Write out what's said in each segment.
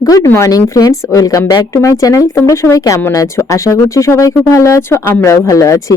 Good morning friends welcome back to my channel তোমরা সবাই কেমন আছো? আশা করছি সবাই খুব ভালো আছো, আমরাও ভালো আছি।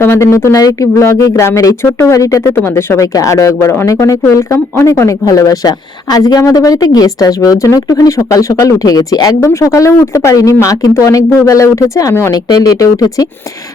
তোমাদের নতুন আরেকটি ব্লগে গ্রামের এই ছোট্ট বাড়িটাতে তোমাদের সবাইকে আরও একবার অনেক অনেক ওয়েলকাম অনেক অনেক ভালোবাসা। আজকে আমাদের বাড়িতে গেস্ট আসবে, ওর জন্য একটুখানি সকাল সকাল উঠে গেছি। একদম সকালেও উঠতে পারিনি, মা কিন্তু অনেক ভোরবেলায় উঠেছে, আমি অনেকটাই লেটে উঠেছি।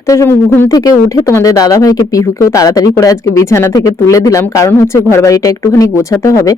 তো ঘুম থেকে উঠে তোমাদের দাদা ভাইকে পিহুকেও তাড়াতাড়ি করে আজকে বিছানা থেকে তুলে দিলাম, কারণ হচ্ছে ঘর বাড়িটা একটুখানি গোছাতে হবে।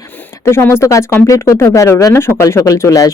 তো সমস্ত কাজ কমপ্লিট করতে হবে, আর ওরা না সকাল সকাল চলে আসবে।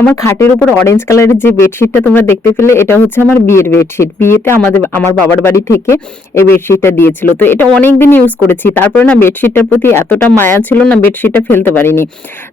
আমার খাটের উপর অরেঞ্জ কালারের যে বেডশিটটা তোমরা দেখতে পেলে, এটা হচ্ছে আমার বিয়ের বেডশিট বিয়েতে আমাদের, আমার বাবার বাড়ি থেকে এই বেডশিটটা দিয়েছিল। তো এটা অনেক দিন ইউজ করেছি। তারপরে না বেডশিটটার প্রতি এতটা মায়া ছিল না বেডশিটটা ফেলতে পারিনি।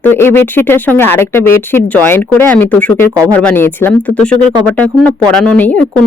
তো এই বেডশিটের সঙ্গে আরেকটা বেডশিট জয়েন্ট করে আমি তোষকের কভার বানিয়েছিলাম। তো তোষকের কভারটা এখন না পরানো নেই, ওই কোন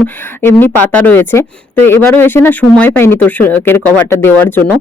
এমনি পাতা রয়েছে। তো এবারও এসে না সময় পাইনি তোষকের কভারটা দেওয়ার জন্য।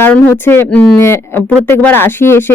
কারণ হচ্ছে প্রত্যেকবার আসি এসে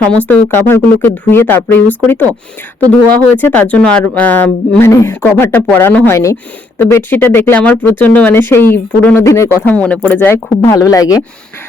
সমস্ত কাভারগুলোকে ধুয়ে তারপরে ইউজ করি তো। তো ধোয়া হয়েছে, তার জন্য আর মানে কভারটা পরানো হয়নি। তো বেডশিটটা দেখলে আমার প্রচণ্ড মানে সেই পুরোনো দিনের কথা মনে পড়ে যায়, খুব ভালো লাগে।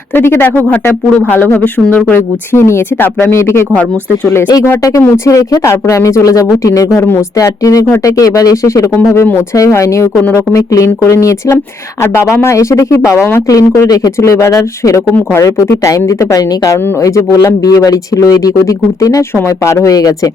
তো এদিকে দেখো ঘরটা পুরো ভালোভাবে সুন্দর করে গুছিয়ে নিয়েছি, তারপরে আমি এদিকে ঘর মুছতে চলে। এই ঘরটাকে মুছে রেখে তারপরে আমি চলে যাব টিনের ঘর মুছতে। আর টিনের ঘরটাকে এবার এসে সেরকম ভাবে মোছাই হয়নি, ওই কোনো রকমে ক্লিন করে নিয়েছিলাম। আর বাবা মা এসে দেখি বাবা মা ক্লিন করে রেখেছিল, এবার আর সেরকম ঘরের প্রতি টাইম দিতে পারিনি। কারণ ওই যে বললাম বিয়ে বাড়ি ছিল, এদিক ওদিক ঘুরতেই না সময় পার হয়ে গেছে।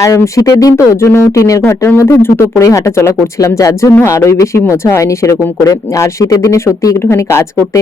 আর শীতের দিন তো ওর জন্য টিনের ঘরটার মধ্যে জুতো পরে হাঁটাচলা করছিলাম, যার জন্য আরোই বেশি মোছা হয়নি সেরকম করে। আর শীতের দিনে সত্যি একটুখানি কাজ করতে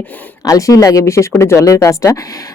আলসি লাগে, বিশেষ করে জলের কাজটা।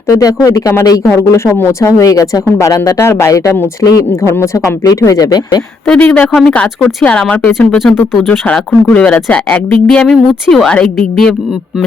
তো দেখো, এদিকে আমার এই ঘরগুলো সব মোছা হয়ে গেছে, এখন বারান্দাটা আর বাইরেটা মুছলেই ঘর মোছা কমপ্লিট হয়ে যাবে। তো এদিকে দেখো, আমি কাজ করছি আর আমার পেছন পেছন তো তোজো সারাক্ষণ ঘুরে বেড়াচ্ছে। আর একদিক দিয়ে আমি মুছছি ও আরেক দিক দিয়ে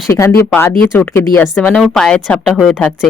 সেখান দিয়ে পা দিয়ে চটকে দিয়ে আসছে মানে ওর পায়ের ছাপটা হয়ে থাকছে।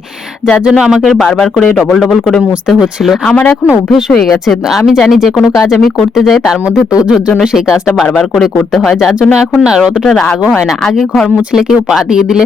যার জন্য আমাকে বারবার করে ডবল ডবল করে মুছতে হচ্ছিল। আমার এখন অভ্যেস হয়ে গেছে। আমি জানি যে কোনো কাজ আমি করতে যাই, তার মধ্যে তোজোর জন্য সেই কাজটা বারবার করে করতে হয়। যার জন্য এখন না অতটা রাগও হয় না। আগে ঘর মুছলে কেউ পা দিয়ে দিলে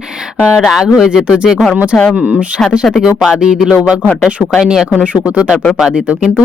রাগ হয়ে যেত যে ঘর মোছার সাথে সাথে কেউ পা দিয়ে দিল বা ঘরটা শুকায়নি এখনও শুকোতো, তারপর পা দিত। কিন্তু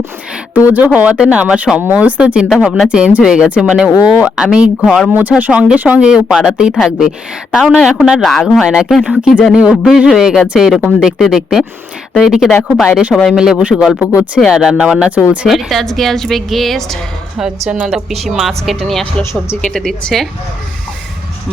তোজো হওয়াতে না আমার সমস্ত চিন্তা ভাবনা চেঞ্জ হয়ে গেছে। মানে ও, আমি ঘর মোছার সঙ্গে সঙ্গে ও পাড়াতেই থাকবে। তাও না এখন আর রাগ হয় না। কেন কি জানি অভ্যেস হয়ে গেছে এরকম দেখতে দেখতে। তো এদিকে দেখো বাইরে সবাই মিলে বসে গল্প করছে আর রান্না বান্না চলছে। আজকে আসবে গেস্ট ওর জন্য পিসি মাছ কেটে নিয়ে আসলো, সবজি কেটে দিচ্ছে।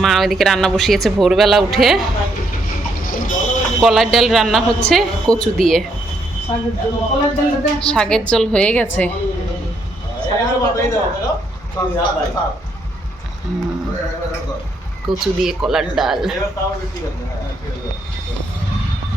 মা ওইদিকে রান্না বসিয়েছে ভোরবেলা উঠে। কলার ডাল রান্না হচ্ছে কচু দিয়ে। শাকের জল হয়ে গেছে। কচু দিয়ে কলার ডাল।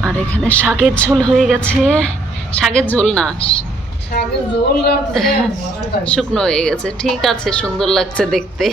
আর এখানে শাকের ঝোল হয়ে গেছে। শাকের ঝোল না শুকনো হয়ে গেছে। ঠিক আছে সুন্দর লাগছে দেখতে।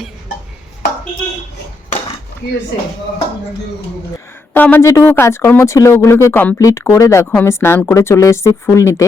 তো আমার যেটুকু কাজকর্ম ছিল ওগুলোকে কমপ্লিট করে দেখো আমি স্নান করে চলে এসেছি ফুল নিতে।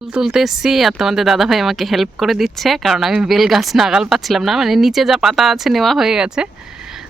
ফুল তুলতে এসেছি আর তোমাদের দাদা ভাই আমাকে হেল্প করে দিচ্ছে কারণ আমি বেল গাছ নাগাল পাচ্ছিলাম না। মানে নিচে যা পাতা আছে নেওয়া হয়ে গেছে।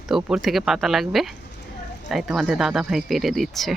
তো উপর থেকে পাতা লাগবে তাই তোমাদের দাদা ভাই পেরে দিচ্ছে।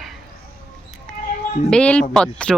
বেলপত্র।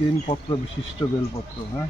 তিন পত্র বিশিষ্ট বেলপত্র হ্যাঁ?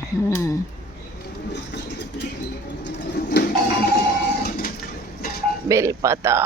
বেলপাতা।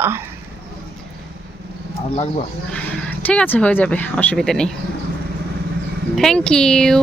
আর লাগবে? ঠিক আছে হয়ে যাবে অসুবিধা নেই। থ্যাংক ইউ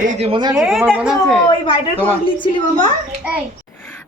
এই যে মনে আছে তোমার মনে আছে? ওই ভাইটার কোন লিখছিলি বাবা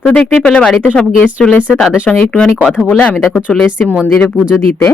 তো দেখতেই পেলে বাড়িতে সব গেস্ট চলে এসেছে। তাদের সঙ্গে একটুখানি কথা বলে আমি দেখো চলে এসেছি মন্দিরে পুজো দিতে।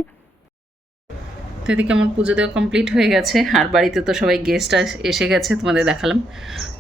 তো এদিকে আমার পুজো দেওয়া কমপ্লিট হয়ে গেছে। আর বাড়িতে তো সবাই গেস্ট এসে গেছে, তোমাদের দেখালাম।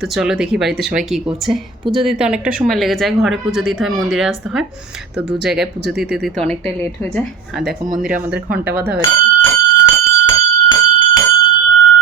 তো চলো দেখি বাড়িতে সবাই কী করছে। পুজো দিতে অনেকটা সময় লেগে যায়। ঘরে পুজো দিতে হয়, মন্দিরে আসতে হয়। তো দু জায়গায় পুজো দিতে দিতে অনেকটাই লেট হয়ে যায়। আর দেখো মন্দিরে আমাদের ঘণ্টা বাঁধা হয়েছে।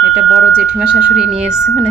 এটা বড় জেঠিমা শাশুড়ি নিয়ে এসছে মানে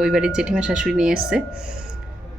ওই বাড়ির জেঠিমা শাশুড়ি নিয়ে এসছে।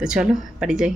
তো চলো বাড়ি যাই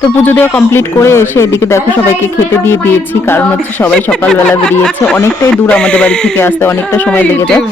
তো পুজো দেওয়া কমপ্লিট করে এসে এদিকে দেখো সবাইকে খেতে দিয়ে দিয়েছি কারণ হচ্ছে সবাই সকালবেলা বেরিয়েছে। অনেকটাই দূর আমাদের বাড়ি থেকে আসতে অনেকটা সময় লেগে যায়।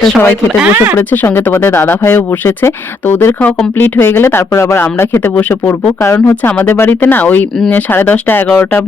তো সবাই খেতে বসে পড়েছে সঙ্গে তোমাদের দাদা ভাইও বসেছে। তো ওদের খাওয়া কমপ্লিট হয়ে গেলে তারপর আবার আমরা খেতে বসে পড়ব। কারণ হচ্ছে আমাদের বাড়িতে না ওই সাড়ে দশটা এগারোটার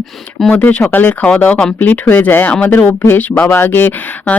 মধ্যে সকালে খাওয়া দাওয়া কমপ্লিট হয়ে যায়। আমাদের অভ্যেস বাবা আগে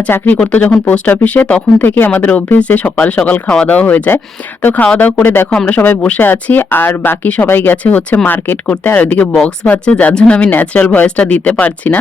চাকরি করতো যখন পোস্ট অফিসে তখন থেকে আমাদের অভ্যেস যে সকাল সকাল খাওয়া দাওয়া হয়ে যায়। তো খাওয়া দাওয়া করে দেখো আমরা সবাই বসে আছি আর বাকি সবাই গেছে হচ্ছে মার্কেট করতে, আর ওইদিকে বক্স বাজছে, যার জন্য আমি ন্যাচারাল ভয়েসটা দিতে পারছি না।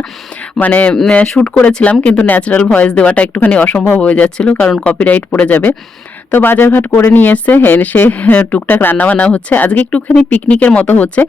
মানে শ্যুট করেছিলাম, কিন্তু ন্যাচারাল ভয়েস দেওয়াটা একটুখানি অসম্ভব হয়ে যাচ্ছিল, কারণ কপিরাইট পড়ে যাবে। তো বাজারঘাট করে নিয়ে এসছে সে টুকটাক রান্নাবান্না হচ্ছে। আজকে একটুখানি পিকনিকের মতো হচ্ছে,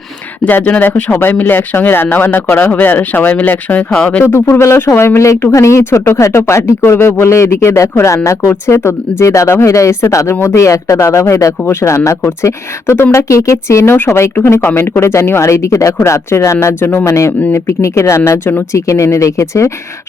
যার জন্য দেখো সবাই মিলে একসঙ্গে রান্নাবান্না করা হবে আর সবাই মিলে একসঙ্গে খাওয়া হবে। তো দুপুরবেলাও সবাই মিলে একটুখানি ছোট্টখাটো পার্টি করবে বলে এদিকে দেখো রান্না করছে। তো যে দাদা ভাইরা এসছে, তাদের মধ্যেই একটা দাদা ভাই দেখো বসে রান্না করছে। তো তোমরা কে কে চেনো সবাই একটুখানি কমেন্ট করে জানিও। আর এইদিকে দেখো রাত্রে রান্নার জন্য মানে পিকনিকের রান্নার জন্য চিকেন এনে রেখেছে।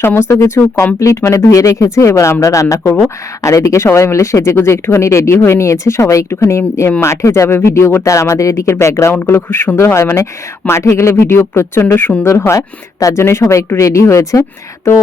সমস্ত কিছু কমপ্লিট মানে ধুয়ে রেখেছে, এবার আমরা রান্না করব। আর এদিকে সবাই মিলে সেজে গুজে একটুখানি রেডি হয়ে নিয়েছে। সবাই একটুখানি মাঠে যাবে ভিডিও করতে। আর আমাদের এদিকের ব্যাকগ্রাউন্ডগুলো খুব সুন্দর হয়। মানে মাঠে গেলে ভিডিও প্রচণ্ড সুন্দর হয়। তার জন্য সবাই একটু রেডি হয়েছে। তো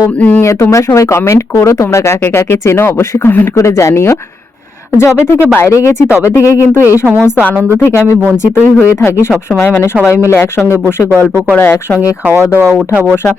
তোমরা সবাই কমেন্ট করো। তোমরা কাকে কাকে চেনো অবশ্যই কমেন্ট করে জানিও। যবে থেকে বাইরে গেছি, তবে থেকে কিন্তু এই সমস্ত আনন্দ থেকে আমি বঞ্চিতই হয়ে থাকি সবসময়। মানে সবাই মিলে একসঙ্গে বসে গল্প করা, একসঙ্গে খাওয়া দাওয়া ওঠা বসা,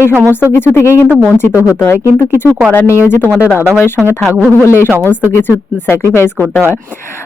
এই সমস্ত কিছু থেকে কিন্তু বঞ্চিত হতে হয়। কিন্তু কিছু করার নেই যে তোমাদের দাদাভাইয়ের সঙ্গে থাকব বলে এই সমস্ত কিছু স্যাক্রিফাইস করতে হয়।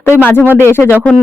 তো এই মাঝে মধ্যে এসে যখন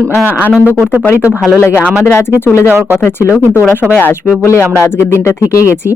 আনন্দ করতে পারি তো ভালো লাগে। আমাদের আজকে চলে যাওয়ার কথা ছিল, কিন্তু ওরা সবাই আসবে বলে আমরা আজকের দিনটা থেকে গেছি।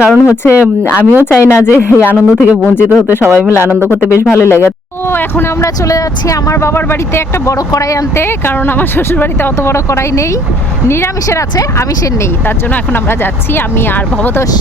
কারণ হচ্ছে আমিও চাই না যে এই আনন্দ থেকে বঞ্চিত হতে সবাই মিলে আনন্দ করতে বেশ ভালো লাগে। ও, এখন আমরা চলে যাচ্ছি আমার বাবার বাড়িতে একটা বড় কড়াই আনতে কারণ আমার শ্বশুর বাড়িতে অত বড় কড়াই নেই। নিরামিষের আছে আমিষের নেই তার জন্য এখন আমরা যাচ্ছি আমি আর ভবতোষ।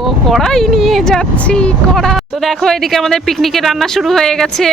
ও কড়াই নিয়ে যাচ্ছি কড়া। তো দেখো এদিকে আমাদের পিকনিকের রান্না শুরু হয়ে গেছে।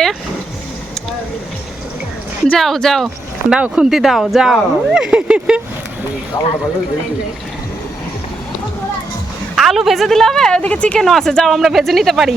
যাও যাও দাও খুন্তি দাও যাও। আলু ভেজে দিলে হবে ওদিকে চিকেনও আছে যাও আমরা ভেজে নিতে পারি।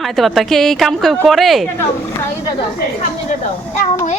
হয়তো কে এই কাম কেউ করে। হয়ে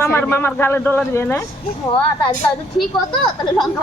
মামার মামার গালে দোলা দিবে না? ও তাহলে তাহলে ঠিক হতো তাহলে লঙ্কা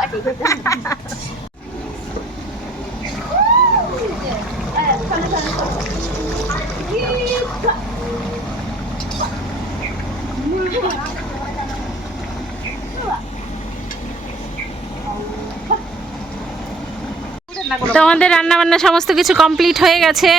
আমাদের রান্না বান্না সমস্ত কিছু কমপ্লিট হয়ে গেছে।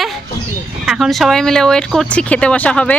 এখন সবাই মিলে ওয়েট করছি, খেতে বসা হবে।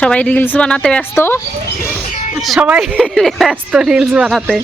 সবাই রিলস বানাতে ব্যস্ত। সবাই ব্যস্ত রিলস বানাতে।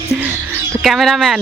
তো ক্যামেরাম্যান।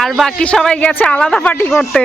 আর বাকি সবাই গেছে আলাদা পার্টি করতে।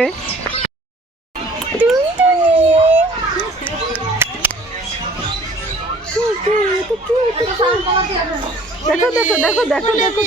দেখো দেখো দেখো দেখো দেখো।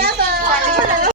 দাদা।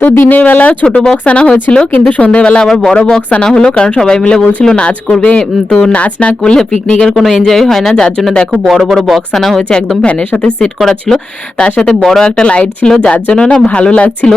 তো দিনের বেলা ছোট বক্স আনা হয়েছিল, কিন্তু সন্ধ্যেবেলা আবার বড় বক্স আনা হলো, কারণ সবাই মিলে বলছিল নাচ করবে তো নাচ না করলে পিকনিকের কোনো এনজয় হয় না, যার জন্য দেখো বড় বড় বক্স আনা হয়েছে, একদম ফ্যানের সাথে সেট করা ছিল। তার সাথে বড় একটা লাইট ছিল, যার জন্য না ভালো লাগছিল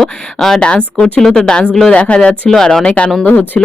ডান্স করছিল, তো ডান্সগুলো দেখা যাচ্ছিল আর অনেক আনন্দ হচ্ছিল।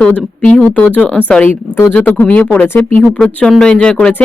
তো পিহু, তোজো সরি তোজো তো ঘুমিয়ে পড়েছে, পিহু প্রচণ্ড এনজয় করেছে।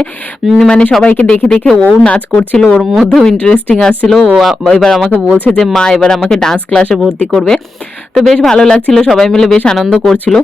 মানে সবাইকে দেখে দেখে ও নাচ করছিল, ওর মধ্যেও ইন্টারেস্টিং আসছিল, ও এবার আমাকে বলছে যে, মা, এবার আমাকে ডান্স ক্লাসে ভর্তি করবে। তো বেশ ভালো লাগছিল, সবাই মিলে বেশ আনন্দ করছিল।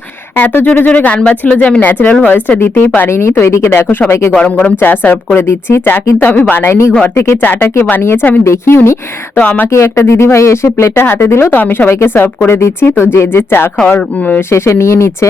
এত জোরে জোরে গান বাজছিল যে আমি ন্যাচারাল ভয়েসটা দিতেই পারিনি। তো এদিকে দেখো সবাইকে গরম গরম চা সার্ভ করে দিচ্ছি। চা কিন্তু আমি বানাইনি, ঘর থেকে চাটা কে বানিয়েছে আমি দেখিওনি। তো আমাকে একটা দিদি ভাই এসে প্লেটটা হাতে দিল, তো আমি সবাইকে সার্ভ করে দিচ্ছি। তো যে যে চা খাওয়ার শেষে নিয়ে নিচ্ছে।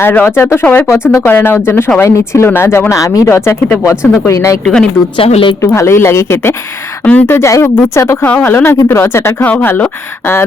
আর রচা তো সবাই পছন্দ করে না, ওর জন্য সবাই নিচ্ছিল না। যেমন আমি রচা খেতে পছন্দ করি না, একটুখানি দুধ চা হলে একটু ভালোই লাগে খেতে। তো যাই হোক, দুধ চা তো খাওয়া ভালো না, কিন্তু রচাটা খাওয়া ভালো।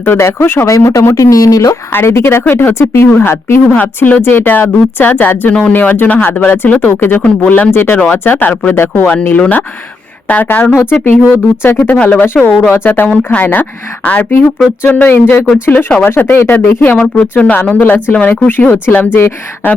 তো দেখো সবাই মোটামুটি নিয়ে নিল। আর এদিকে দেখো, এটা হচ্ছে পিহুর হাত। পিহু ভাবছিল যে এটা দুধ চা, যার জন্য নেওয়ার জন্য হাত বাড়াচ্ছিল। তো ওকে যখন বললাম যে এটা র চা, তারপরে দেখো আর নিল না। তার কারণ হচ্ছে পিহু দুধ চা খেতে ভালোবাসে, ও রচা তেমন খায় না। আর পিহু প্রচণ্ড এনজয় করছিল, সবার সাথে এটা দেখে আমার প্রচণ্ড আনন্দ লাগছিল মানে খুশি হচ্ছিলাম যে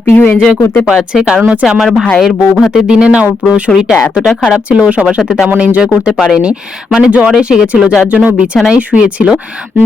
পিহু এনজয় করতে পারছে। কারণ হচ্ছে আমার ভাইয়ের বউ ভাতের দিনে না, ওর শরীরটা এতটা খারাপ ছিল, ও সবার সাথে তেমন এনজয় করতে পারেনি। মানে জ্বর এসে গেছিল, যার জন্য বিছানায় শুয়েছিল।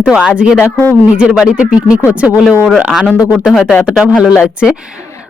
তো আজকে দেখো, নিজের বাড়িতে পিকনিক হচ্ছে বলে ওর আনন্দ করতে হয়তো এতটা ভালো লাগছে।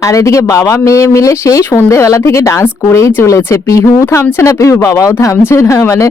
আর এদিকে বাবা মেয়ে মিলে সেই সন্ধেবেলা থেকে ডান্স করেই চলেছে। পিহু থামছে না পিহুর বাবাও থামছে না। মানে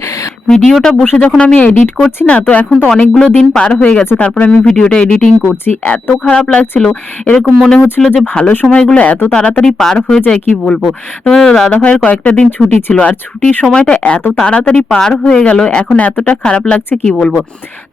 ভিডিওটা বসে যখন আমি এডিট করছি না, তো এখন তো অনেকগুলো দিন পার হয়ে গেছে, তারপরে আমি ভিডিওটা এডিটিং করছি। এত খারাপ লাগছিল। এরকম মনে হচ্ছিল যে ভালো সময়গুলো এত তাড়াতাড়ি পার হয়ে যায়, কি বলব? তোমাদের দাদা ভাইয়ের কয়েকটা দিন ছুটি ছিল, আর ছুটির সময়টা এত তাড়াতাড়ি পার হয়ে গেল, এখন এতটা খারাপ লাগছে, কি বলব?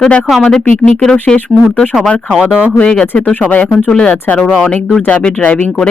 তো দেখো, আমাদের পিকনিকেরও শেষ মুহূর্ত, সবার খাওয়া দাওয়া হয়ে গেছে, তো সবাই এখন চলে যাচ্ছে, আর ওরা অনেক দূর যাবে ড্রাইভিং করে।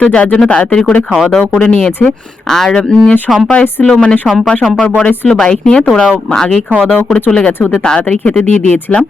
তো যার জন্য তাড়াতাড়ি করে খাওয়া দাওয়া করে নিয়েছে। আর শম্পা এসেছিল মানে শম্পা, শম্পার বর এসেছিল বাইক নিয়ে, তো ওরা আগেই খাওয়া দাওয়া করে চলে গেছে। ওদের তাড়াতাড়ি খেতে দিয়ে দিয়েছিলাম।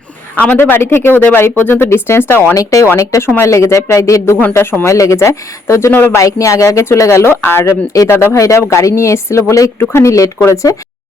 আমাদের বাড়ি থেকে ওদের বাড়ি পর্যন্ত ডিস্টেন্সটা অনেকটাই, অনেকটা সময় লেগে যায়, প্রায় দেড় দু ঘণ্টা সময় লেগে যায়। তো ওর জন্য ওরা বাইক নিয়ে আগে আগে চলে গেল। আর এই দাদা ভাইরা গাড়ি নিয়ে এসেছিল বলে একটুখানি লেট করেছে।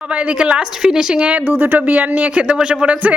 সবাই এদিকে লাস্ট ফিনিশিং এ দু দুটো বিয়ার নিয়ে খেতে বসে পড়েছে।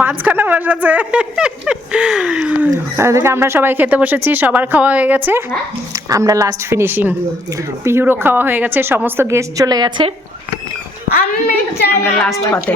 মাঝখানে বসেছে। এদিকে আমরা সবাই খেতে বসেছি সবার খাওয়া হয়ে গেছে। আমরা লাস্ট ফিনিশিং পিহুরও খাওয়া হয়ে গেছে সমস্ত গেস্ট চলে গেছে। আমরা লাস্ট পাতে।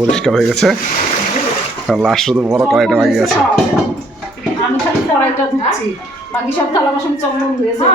পরিষ্কার হয়ে গেছে। লাস্ট শুধু বড় কড়াইটা বাকি আছে। আমি খালি কড়াইটা ধুচ্ছি। বাকি সব থালা বাসন চন্দন ধুয়েছে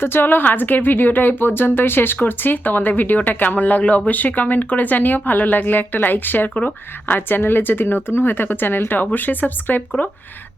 তো চলো, আজকের ভিডিওটা এই পর্যন্তই শেষ করছি। তোমাদের ভিডিওটা কেমন লাগল অবশ্যই কমেন্ট করে জানিও। ভালো লাগলে একটা লাইক শেয়ার করো। আর চ্যানেলে যদি নতুন হয়ে থাকো চ্যানেলটা অবশ্যই সাবস্ক্রাইব করো।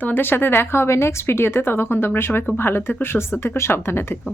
তোমাদের সাথে দেখা হবে নেক্সট ভিডিওতে ততক্ষণ তোমরা সবাই খুব ভালো থেকো, সুস্থ থেকো, সাবধানে থেকো।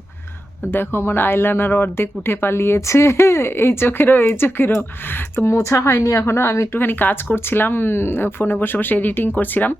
দেখো, আমার আইলানার অর্ধেক উঠে পালিয়েছে। এই চোখেরও এই চোখেরও। তো মোছা হয়নি এখনও আমি একটুখানি কাজ করছিলাম ফোনে বসে বসে এডিটিং করছিলাম।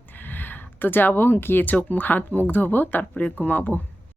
তো যাব, গিয়ে চোখ, হাত, মুখ ধোবো, তারপরে ঘুমাবো।